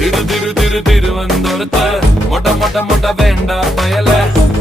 திரு திரு திரு திரு வந்தொருத்த. மொட்ட மொட்ட மொட்ட வேண்டா பயல.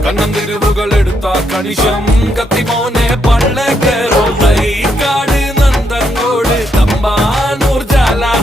கண்ணன் திருவுகள் எடுத்தா கணிஷம். கத்தி போனே பள்ள கேரோட்டை காடு நந்தங்கோடு தம்பானூர் ஜாலா.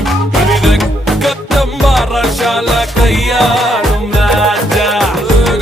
கத்தம்பாரா ஷாலா கையாடும் ராஜா.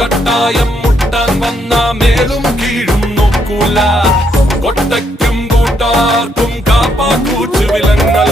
கட்டாயம் முட்டம் கொட்டைக்கும் கூட்டார்க்கும் காப்பா கூச்சு விலங்கா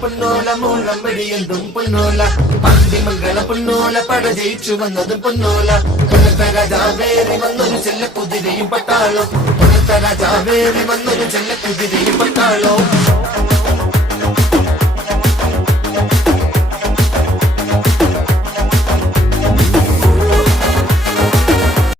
പൊന്നോല മൂലം വെടിയന്തും പൊന്നോല. പാണ്ടിമംഗള പൊന്നോല പട ജയിച്ചു വന്നതും പൊന്നോല. പുനത്ത രാജാവേറി വന്നൊരു ചെല്ല കുതിരയും പട്ടാളോ. പുനത്ത രാജാവേറി വന്നൊരു ചെല്ല കുതിരയും പട്ടാളോ.